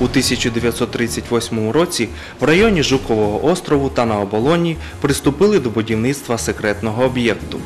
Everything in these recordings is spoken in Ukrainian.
У 1938 році в районі Жукового острову та на оболоні приступили до будівництва секретного об'єкту.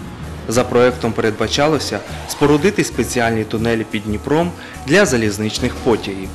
За проектом передбачалося спорудити спеціальні тунелі під Дніпром для залізничних потягів.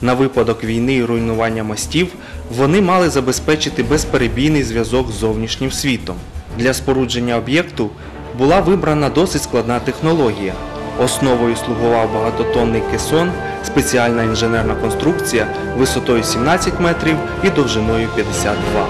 На випадок війни і руйнування мостів вони мали забезпечити безперебійний зв'язок з зовнішнім світом. Для спорудження об'єкту була вибрана досить складна технологія. Основою слугував багатотонний кесон, спеціальна інженерна конструкція висотою 17 метрів і довжиною 52.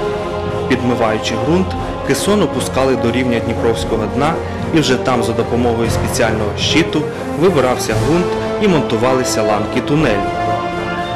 Підмиваючи ґрунт, кесон опускали до рівня Дніпровського дна і вже там за допомогою спеціального щиту вибирався ґрунт і монтувалися ланки тунелю.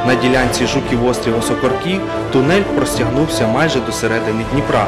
На ділянці Жуків острів Осокорки тунель простягнувся майже до середини Дніпра,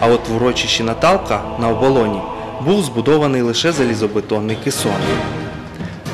а от в урочищі Наталка на оболоні був збудований лише залізобетонний кесон.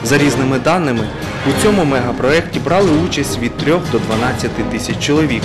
За різними даними, у цьому мегапроекті брали участь від 3 до 12 тисяч чоловік,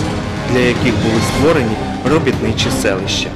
для яких були створені робітничі селища.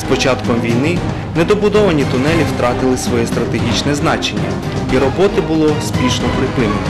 З початком війни недобудовані тунелі втратили своє стратегічне значення, і роботи було спішно припинено.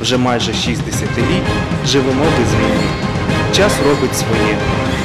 Вже майже 6 десятиліть живемо без війни. Час робить своє.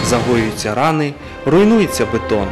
Загоюються рани, руйнується бетон.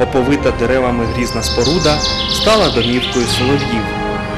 Оповита деревами грізна споруда стала домівкою солов'їв,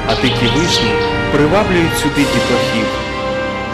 а дикі вишні приваблюють сюди дітлахів.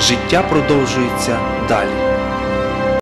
Життя продовжується далі.